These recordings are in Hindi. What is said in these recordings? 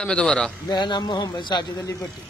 नाम है तुम्हारा? मेरा नाम मोहम्मद साजिद अली भट्टी।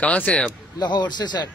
कहाँ से हैं आप? लाहौर से सर।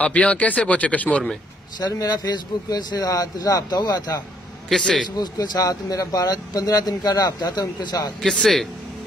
आप यहाँ कैसे पहुँचे कश्मीर में? सर मेरा फेसबुक के साथ रहा हुआ था। किससे? फेसबुक के साथ मेरा बारह पंद्रह दिन का रहा था उनके साथ। किससे?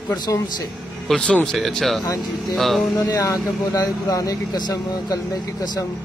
कुरसुम से। कुलसूम से अच्छा। हाँ जी हाँ। उन्होंने आके बोला पुराने की कसम कलमे की कसम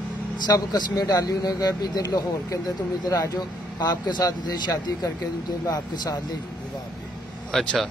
सब कस्में डाली उन्होंने कहा इधर लाहौर के अंदर तुम इधर आ जाओ आपके साथ इधर शादी करके आपके साथ ले जाऊँगा अच्छा।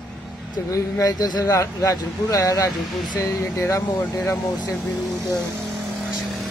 तो फिर मैं इधर से रा, राजनपुर आया राजनपुर से ये डेरा मोड़ डेरा मोड़ से फिर उधर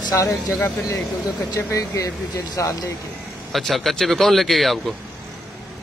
सारे जगह पे लेके उधर कच्चे पे गए फिर जेल साथ लेके। अच्छा कच्चे पे कौन लेके गया आपको?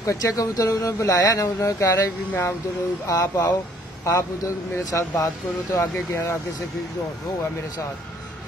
कच्चे को उधर उन्होंने बुलाया ना उन्होंने कह रहे भी मैं आप उधर आप आओ आप उधर मेरे साथ बात करो तो आगे गया आगे से फिर जो हुआ मेरे साथ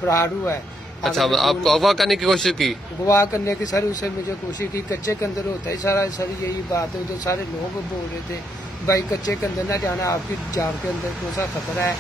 फ्रॉड हुआ है। अच्छा आपको अगवा करने की कोशिश की? अगवा करने की सर उसे मुझे कोशिश की कच्चे के अंदर होता ही सारा सर यही बात है उधर सारे लोग बोल रहे थे भाई कच्चे के अंदर ना जाना आपकी जान के अंदर कौन सा खतरा है।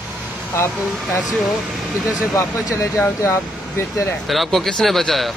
आप ऐसे हो इधर से वापस चले जाओ तो आप बेहतर है। फिर आपको किसने बचाया?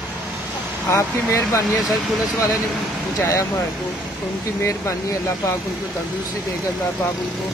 आपकी मेहरबानी है सर पुलिस वाले ने बचाया हमारे को। उनकी मेहरबानी है अल्लाह पाक उनको तंदुरुस्ती देगा अल्लाह पाक उनको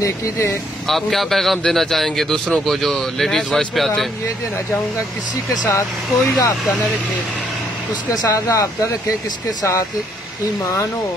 नेकी दे। आप क्या पैगाम देना चाहेंगे दूसरों को जो लेडीज़ वॉइस पे आते हैं? ये देना चाहूँगा किसी के साथ कोई राबता न रखे। उसके साथ राबता रखे किसके साथ ईमान हो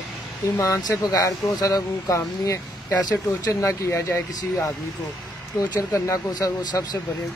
ईमान से बगैर को सर वो काम नहीं है? ऐसे टोर्चर ना किया जाए किसी आदमी को। टोर्चर करना को सर वो सबसे बड़े